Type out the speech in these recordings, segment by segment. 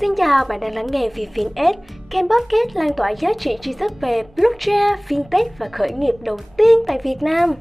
Xin chào, bạn đang lắng nghe VFinS, kênh podcast lan tỏa giá trị tri thức về blockchain, fintech và khởi nghiệp đầu tiên tại Việt Nam.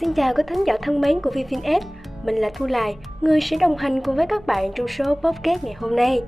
Xin chào các thính giả thân mến của VFinS, mình là Thu Lài, người sẽ đồng hành cùng với các bạn trong số podcast ngày hôm nay.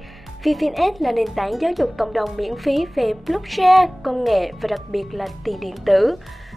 VFinS là nền tảng giáo dục cộng đồng miễn phí về blockchain, công nghệ và đặc biệt là tiền điện tử.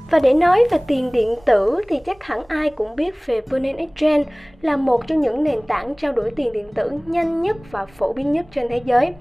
Và để nói về tiền điện tử thì chắc hẳn ai cũng biết về Binance Exchange là một trong những nền tảng trao đổi tiền điện tử nhanh nhất và phổ biến nhất trên thế giới.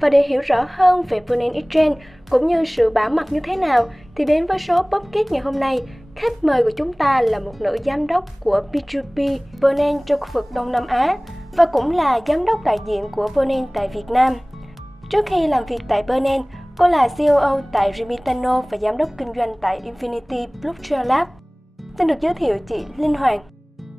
Và để hiểu rõ hơn về Binance Exchange cũng như sự bảo mật như thế nào thì đến với số podcast ngày hôm nay, khách mời của chúng ta là một nữ giám đốc của P2P Binance trong khu vực Đông Nam Á và cũng là giám đốc đại diện của Binance tại Việt Nam. Trước khi làm việc tại Binance, Cô là COO tại Remitano và giám đốc kinh doanh tại Infinity Blockchain Lab. Xin được giới thiệu chị Linh Hoàng.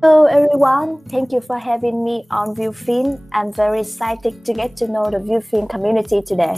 Hello everyone, thank you for having me on Viewfin. I'm very excited to get to know the Viewfin community today.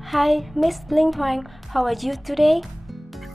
Hi, Miss Linh Hoàng. How are you today?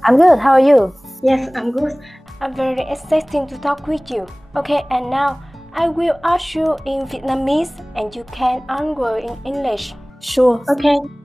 I'm good. How are you? Yes, I'm good. I'm very excited to talk with you. Okay, and now I will ask you in Vietnamese and you can answer in English. Sure. Okay.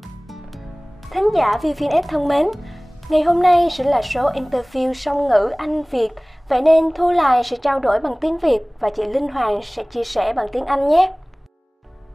Thính giả VPNS thân mến, ngày hôm nay sẽ là số interview song ngữ Anh Việt, vậy nên Thu Lài sẽ trao đổi bằng tiếng Việt và chị Linh Hoàng sẽ chia sẻ bằng tiếng Anh nhé.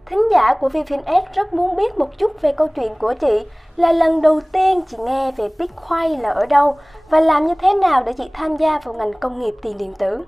Thính giả của VPNS rất muốn biết một chút về câu chuyện của chị là lần đầu tiên chị nghe về Bitcoin là ở đâu và làm như thế nào để chị tham gia vào ngành công nghiệp tiền điện tử.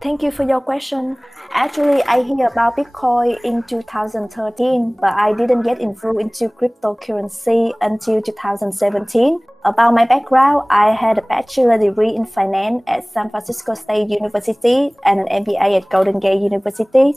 Thank you for your question. Actually, I hear about Bitcoin in 2013, but I didn't get involved into cryptocurrency until 2017. About my background, I had a bachelor degree in finance at San Francisco State University and an MBA at Golden Gate University.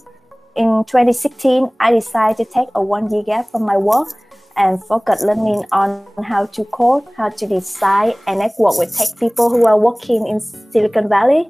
In 2016, I decided to take a one-year gap from my work and focus learning on how to code, how to design, and network with tech people who are working in Silicon Valley.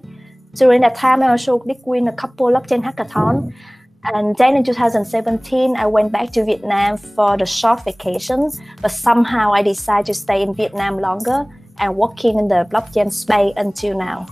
During that time, I also did win a couple blockchain hackathon. And then in 2017, I went back to Vietnam for the short vacation, but somehow I decided to stay in Vietnam longer and working in the blockchain space until now.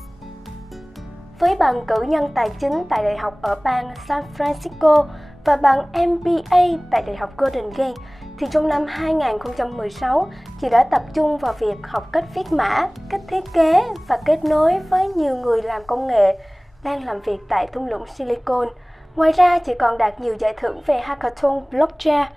Với bằng cử nhân tài chính tại Đại học ở bang San Francisco và bằng MBA tại Đại học Golden Gate, thì trong năm 2016, chị đã tập trung vào việc học cách viết mã, cách thiết kế và kết nối với nhiều người làm công nghệ đang làm việc tại thung lũng Silicon. Ngoài ra, chị còn đạt nhiều giải thưởng về Hackathon Blockchain.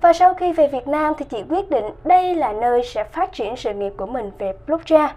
Và sau khi về Việt Nam thì chị quyết định đây là nơi sẽ phát triển sự nghiệp của mình về blockchain.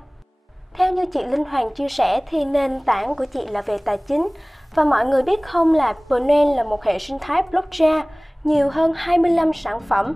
Theo như chị Linh Hoàng chia sẻ thì nền tảng của chị là về tài chính và mọi người biết không là Binance là một hệ sinh thái blockchain nhiều hơn 25 sản phẩm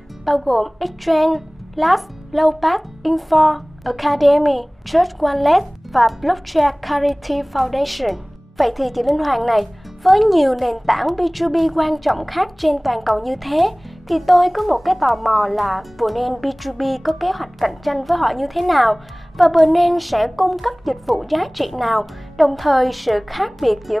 bao gồm Exchange, Last, Lowpath, Info, Academy, Trust Wallet và Blockchain Charity Foundation. Vậy thì chị Linh Hoàng này, với nhiều nền tảng B2B quan trọng khác trên toàn cầu như thế, thì tôi có một cái tò mò là Binance B2B có kế hoạch cạnh tranh với họ như thế nào và Binance sẽ cung cấp dịch vụ giá trị nào, đồng thời sự khác biệt giữa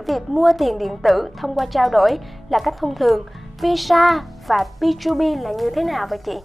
việc mua tiền điện tử thông qua trao đổi là cách thông thường Visa và B2B là như thế nào vậy chị?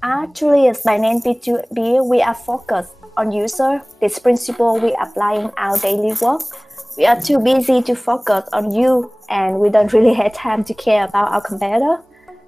Actually, as Binance B2B, we are focused on user. This principle we apply in our daily work. We are too busy to focus on you, and we don't really have time to care about our competitor.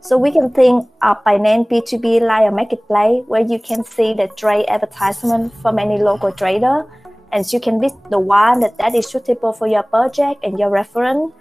So we can think of Binance B2B like a marketplace where you can see the trade advertisement from any local trader, and you can pick the one that, that is suitable for your project and your reference.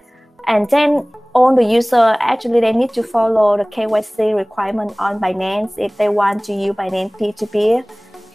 And then all the user actually they need to follow the KYC requirement on Binance if they want to use Binance P2P.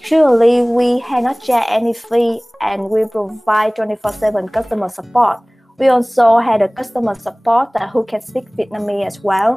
Surely we have not charge any fee and we provide 24/7 customer support. We also had a customer support that who can speak Vietnamese as well.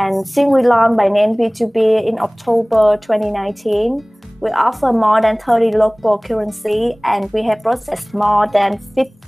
And since we launched Binance B2B in October 2019, we offer more than 30 local currency and we have processed more than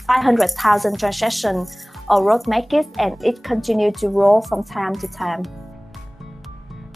500,000 transactions or road market and it continued to grow from time to time.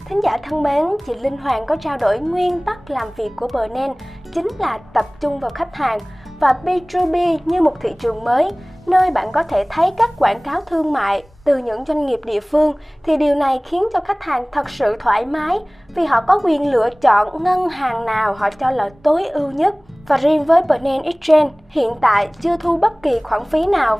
Thính giả thân mến, chị Linh Hoàng có trao đổi nguyên tắc làm việc của Bnen chính là tập trung vào khách hàng và B2B như một thị trường mới, nơi bạn có thể thấy các quảng cáo thương mại từ những doanh nghiệp địa phương thì điều này khiến cho khách hàng thật sự thoải mái vì họ có quyền lựa chọn ngân hàng nào họ cho là tối ưu nhất và riêng với Binance Exchange, hiện tại chưa thu bất kỳ khoản phí nào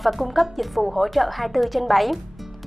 và cung cấp dịch vụ hỗ trợ 24 trên 7.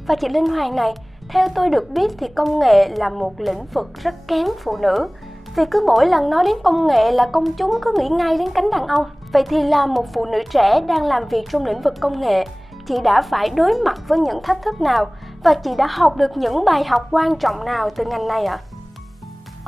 Và chị Linh Hoàng này, theo tôi được biết thì công nghệ là một lĩnh vực rất kén phụ nữ. Vì cứ mỗi lần nói đến công nghệ là công chúng cứ nghĩ ngay đến cánh đàn ông. Vậy thì là một phụ nữ trẻ đang làm việc trong lĩnh vực công nghệ, chị đã phải đối mặt với những thách thức nào và chị đã học được những bài học quan trọng nào từ ngành này ạ?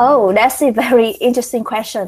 Oh, that's a very interesting question.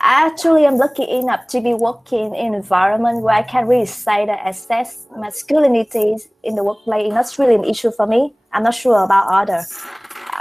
Actually, I'm lucky enough to be working in an environment where I can really say that access masculinity in the workplace is not really an issue for me. I'm not sure about other.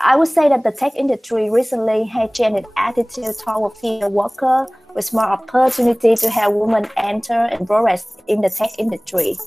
I would say that the tech industry recently has changed attitude toward female worker with more opportunity to have women enter and progress in the tech industry.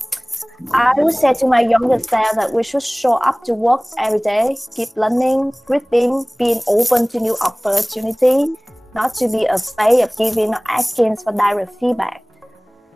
I would say to my younger self that we should show up to work every day, keep learning, reading, being open to new opportunity, not to be afraid of giving or asking for direct feedback.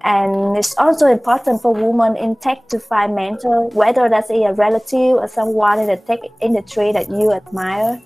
And it's also important for women in tech to find mentor, whether that's a relative or someone in the tech industry that you admire.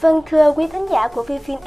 Vâng thưa quý thính giả của Vivin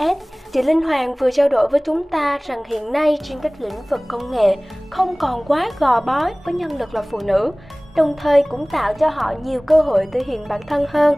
chị Linh Hoàng vừa trao đổi với chúng ta rằng hiện nay trên các lĩnh vực công nghệ không còn quá gò bó với nhân lực là phụ nữ, đồng thời cũng tạo cho họ nhiều cơ hội thể hiện bản thân hơn.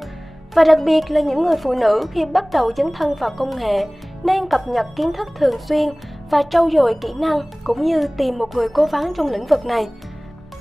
Và đặc biệt là những người phụ nữ khi bắt đầu dấn thân vào công nghệ nên cập nhật kiến thức thường xuyên và trau dồi kỹ năng cũng như tìm một người cố vấn trong lĩnh vực này.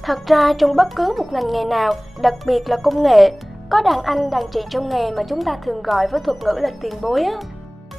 Thật ra trong bất cứ một ngành nghề nào, đặc biệt là công nghệ, có đàn anh đàn chị trong nghề mà chúng ta thường gọi với thuật ngữ là tiền bối á.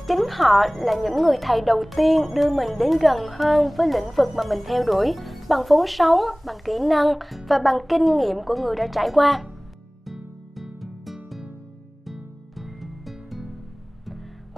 Chính họ là những người thầy đầu tiên đưa mình đến gần hơn với lĩnh vực mà mình theo đuổi bằng vốn sống, bằng kỹ năng và bằng kinh nghiệm của người đã trải qua.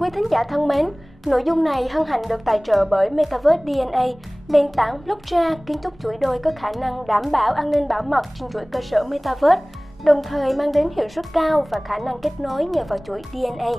Quý thính giả thân mến, nội dung này hân hạnh được tài trợ bởi Metaverse DNA, nền tảng blockchain kiến trúc chuỗi đôi có khả năng đảm bảo an ninh bảo mật trên chuỗi cơ sở Metaverse, đồng thời mang đến hiệu suất cao và khả năng kết nối nhờ vào chuỗi DNA.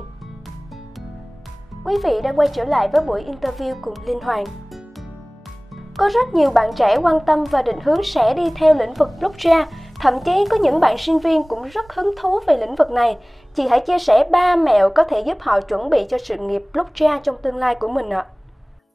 Quý vị đang quay trở lại với buổi interview cùng Linh Hoàng. Có rất nhiều bạn trẻ quan tâm và định hướng sẽ đi theo lĩnh vực blockchain, thậm chí có những bạn sinh viên cũng rất hứng thú về lĩnh vực này. Chị hãy chia sẻ ba mẹo có thể giúp họ chuẩn bị cho sự nghiệp blockchain trong tương lai của mình ạ.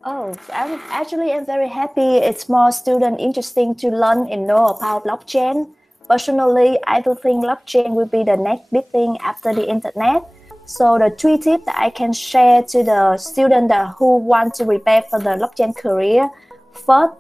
Oh, I'm, actually, I'm very happy. It's more student interesting to learn and know about blockchain. Personally, I do think blockchain will be the next big thing after the internet. So the three tips that I can share to the student that who want to prepare for the blockchain career. First,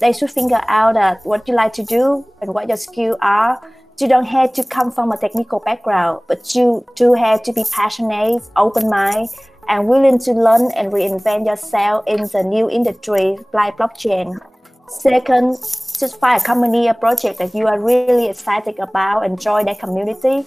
they should figure out that what you like to do and what your skills are. You don't have to come from a technical background, but you do have to be passionate, open mind, and willing to learn and reinvent yourself in the new industry like blockchain. Second, just find a company, a project that you are really excited about, enjoy that community.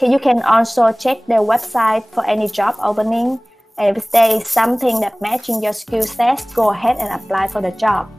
You can also check their website for any job opening. And if there is something that matching your skill set, go ahead and apply for the job.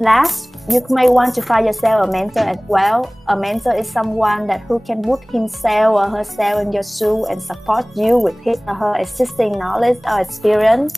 Last, you may want to find yourself a mentor as well. A mentor is someone that who can put himself or herself in your shoe and support you with his or her existing knowledge or experience.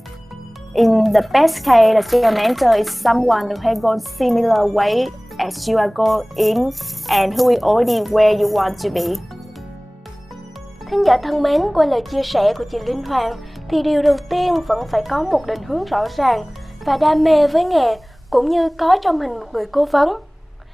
In the best case, a mentor is someone who has gone similar way as you are going and who is already where you want to be. Thính giả thân mến, qua lời chia sẻ của chị Linh Hoàng thì điều đầu tiên vẫn phải có một định hướng rõ ràng và đam mê với nghề cũng như có trong mình một người cố vấn.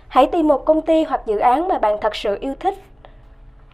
Hãy tìm một công ty hoặc dự án mà bạn thật sự yêu thích.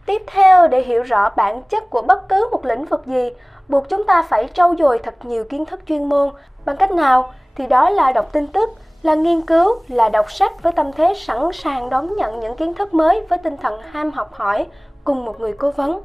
Tiếp theo, để hiểu rõ bản chất của bất cứ một lĩnh vực gì, buộc chúng ta phải trau dồi thật nhiều kiến thức chuyên môn. Bằng cách nào? Thì đó là đọc tin tức, là nghiên cứu, là đọc sách với tâm thế sẵn sàng đón nhận những kiến thức mới với tinh thần ham học hỏi cùng một người cố vấn.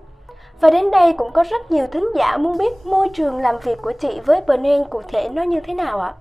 Và đến đây cũng có rất nhiều thính giả muốn biết môi trường làm việc của chị với Berlin cụ thể nó như thế nào ạ?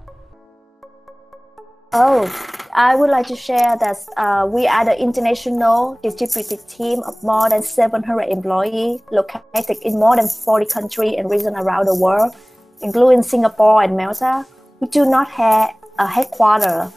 Oh, I would like to share that uh, we are the international distributed team of more than 700 employees located in more than 40 countries and regions around the world, including Singapore and Malta. We do not have a headquarters.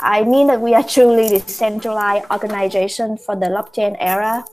I mean that we are truly decentralized organization for the blockchain era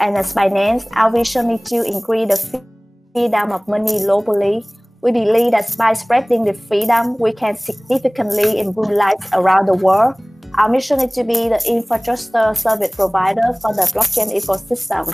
and as Binance, our vision is to increase the freedom of money globally. We believe that by spreading the freedom, we can significantly improve lives around the world. Our mission is to be the infrastructure service provider for the blockchain ecosystem.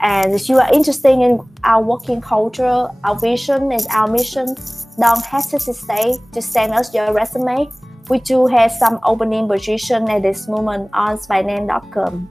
And if you are interested in our working culture, our vision, and our mission, don't hesitate to send us your resume. We do have some opening position at this moment on Binance.com.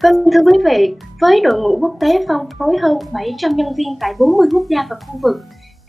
Vâng thưa quý vị, với đội ngũ quốc tế phong phối hơn 700 nhân viên tại 40 quốc gia và khu vực,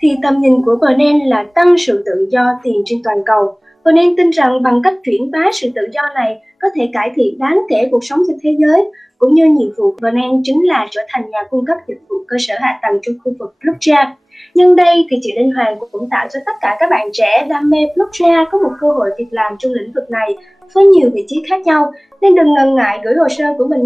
thì tầm nhìn của Binance là tăng sự tự do tiền trên toàn cầu. Binance tin rằng bằng cách chuyển bá sự tự do này có thể cải thiện đáng kể cuộc sống trên thế giới, cũng như nhiệm vụ của Binance chính là trở thành nhà cung cấp dịch vụ cơ sở hạ tầng trong khu vực blockchain. Nhưng đây thì chị Linh Hoàng cũng tạo cho tất cả các bạn trẻ đam mê blockchain có một cơ hội việc làm trong lĩnh vực này với nhiều vị trí khác nhau nên đừng ngần ngại gửi hồ sơ của mình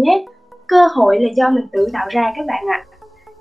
nhé. Cơ hội là do mình tự tạo ra các bạn ạ. À.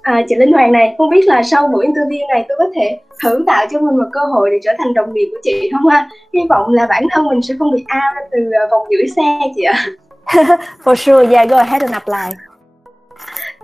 À, chị Linh Hoàng này, không biết là sau buổi interview này tôi có thể thử tạo cho mình một cơ hội để trở thành đồng nghiệp của chị không ha? Hy vọng là bản thân mình sẽ không bị out từ à, vòng giữ xe chị ạ. For sure, yeah, go ahead and apply.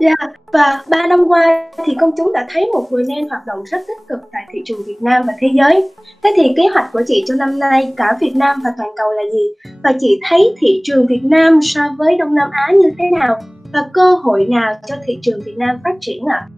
Yeah, dạ, và 3 năm qua thì công chúng đã thấy một người nên hoạt động rất tích cực tại thị trường Việt Nam và thế giới. Thế thì kế hoạch của chị trong năm nay cả Việt Nam và toàn cầu là gì? Và chị thấy thị trường Việt Nam so với Đông Nam Á như thế nào? Và cơ hội nào cho thị trường Việt Nam phát triển ạ? À?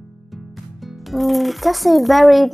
Mm, that's a very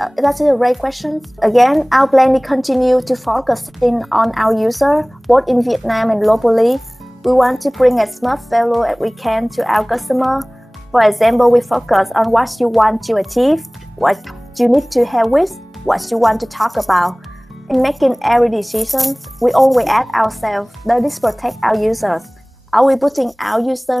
that's a great question. Again, our plan is continue to focusing on our user both in Vietnam and globally We want to bring as much value as we can to our customer. For example, we focus on what you want to achieve, what you need to have with, what you want to talk about. In making every decision, we always ask ourselves, does this protect our users? Are we putting our user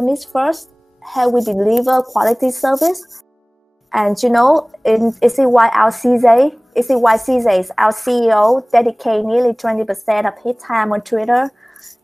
needs first? Have we deliver quality service? And you know, in, is it why our CJ, is it why CJ, our CEO, dedicate nearly 20% of his time on Twitter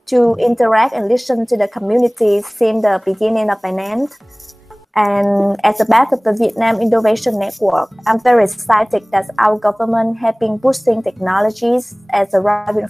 to interact and listen to the community since the beginning of Binance. And as a part of the Vietnam Innovation Network, I'm very excited that our government has been boosting technologies as a driving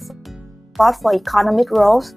force for economic growth.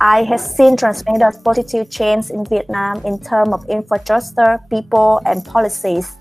I have seen tremendous positive change in Vietnam in terms of infrastructure, people, and policies.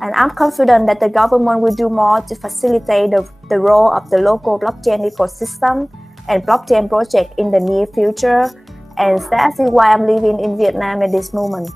And I'm confident that the government will do more to facilitate the, the role of the local blockchain ecosystem and blockchain project in the near future. And that's why I'm living in Vietnam at this moment.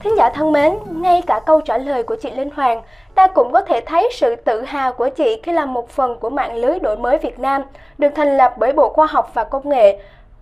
Thính giả thân mến, ngay cả câu trả lời của chị Linh Hoàng, ta cũng có thể thấy sự tự hào của chị khi là một phần của mạng lưới đổi mới Việt Nam, được thành lập bởi Bộ Khoa học và Công nghệ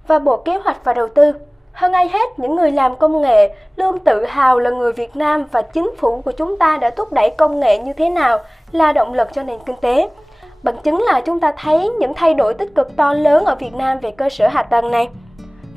và Bộ Kế hoạch và Đầu tư. Hơn ai hết, những người làm công nghệ luôn tự hào là người Việt Nam và chính phủ của chúng ta đã thúc đẩy công nghệ như thế nào là động lực cho nền kinh tế. Bằng chứng là chúng ta thấy những thay đổi tích cực to lớn ở Việt Nam về cơ sở hạ tầng này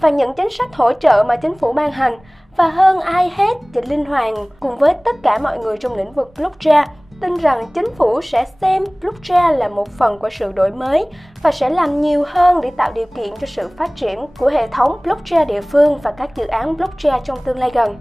và những chính sách hỗ trợ mà chính phủ ban hành và hơn ai hết, Trịnh Linh Hoàng cùng với tất cả mọi người trong lĩnh vực blockchain tin rằng chính phủ sẽ xem blockchain là một phần của sự đổi mới và sẽ làm nhiều hơn để tạo điều kiện cho sự phát triển của hệ thống blockchain địa phương và các dự án blockchain trong tương lai gần.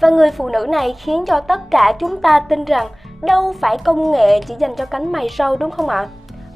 Và người phụ nữ này khiến cho tất cả chúng ta tin rằng đâu phải công nghệ chỉ dành cho cánh mày râu, đúng không ạ?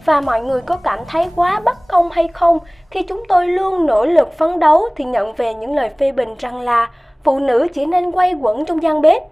Và mọi người có cảm thấy quá bất công hay không? Khi chúng tôi luôn nỗ lực phấn đấu thì nhận về những lời phê bình rằng là phụ nữ chỉ nên quay quẩn trong gian bếp.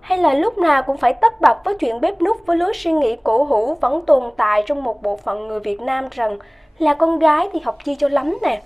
Hay là lúc nào cũng phải tất bật với chuyện bếp nút với lối suy nghĩ cổ hủ vẫn tồn tại trong một bộ phận người Việt Nam rằng là con gái thì học chi cho lắm nè.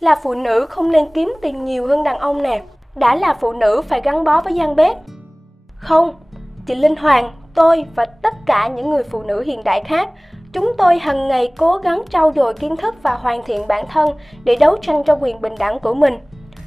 Là phụ nữ không nên kiếm tiền nhiều hơn đàn ông nè. Đã là phụ nữ phải gắn bó với gian bếp. Không, chị Linh Hoàng, tôi và tất cả những người phụ nữ hiện đại khác chúng tôi hằng ngày cố gắng trau dồi kiến thức và hoàn thiện bản thân để đấu tranh cho quyền bình đẳng của mình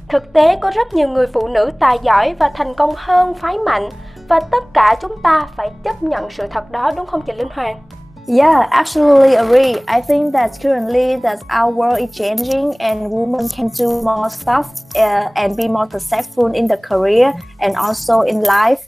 thực tế có rất nhiều người phụ nữ tài giỏi và thành công hơn phái mạnh và tất cả chúng ta phải chấp nhận sự thật đó đúng không chị Linh Hoàng? Yeah, absolutely agree. I think that currently that our world is changing and women can do more stuff uh, and be more successful in the career and also in life.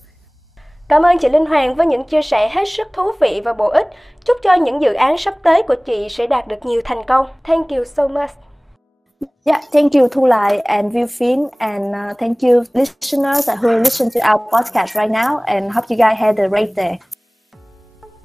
Cảm ơn chị Linh Hoàng với những chia sẻ hết sức thú vị và bổ ích. Chúc cho những dự án sắp tới của chị sẽ đạt được nhiều thành công. Thank you so much. Yeah, thank you Thu Lai and Viewfin and uh, thank you listeners who listen to our podcast right now and hope you guys had a great day.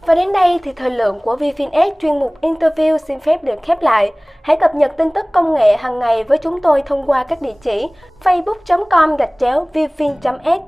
Và đến đây thì thời lượng của VFinX chuyên mục interview xin phép được khép lại. Hãy cập nhật tin tức công nghệ hàng ngày với chúng tôi thông qua các địa chỉ facebook.com gạch chéo vfin.s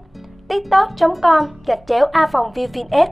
tiktok.com gạch chéo a vòng views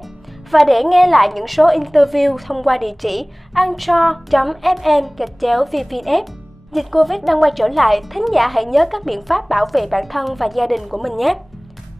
và để nghe lại những số interview thông qua địa chỉ anchor.fm gạch chéo vvs. Dịch Covid đang quay trở lại, thính giả hãy nhớ các biện pháp bảo vệ bản thân và gia đình của mình nhé.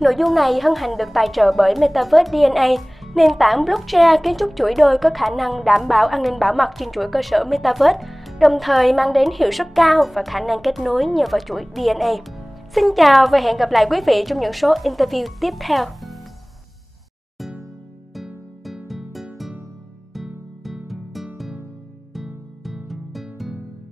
Nội dung này hân hạnh được tài trợ bởi Metaverse DNA, nền tảng blockchain kiến trúc chuỗi đôi có khả năng đảm bảo an ninh bảo mật trên chuỗi cơ sở Metaverse, đồng thời mang đến hiệu suất cao và khả năng kết nối nhờ vào chuỗi DNA. Xin chào và hẹn gặp lại quý vị trong những số interview tiếp theo.